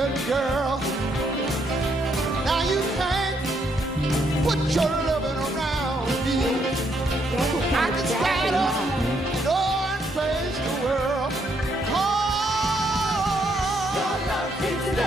good girl. Now you can't put your loving around me. I can stand up, no one plays the world. Oh, your love keeps the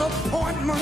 disappointment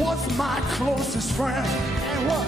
was my closest friend. And what?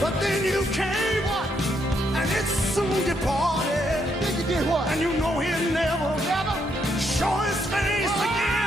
But then you came, what? And it soon departed. You did what? And you know he'll never, never show his face again.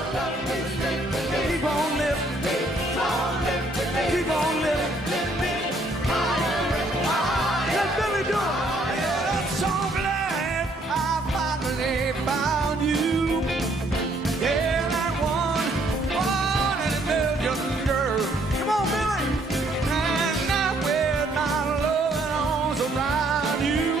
goes around you.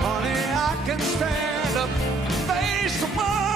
Honey, I can stand up, face the world.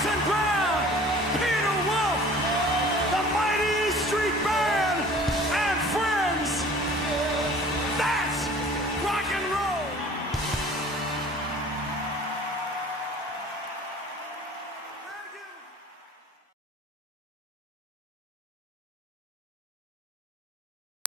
Jackson Brown.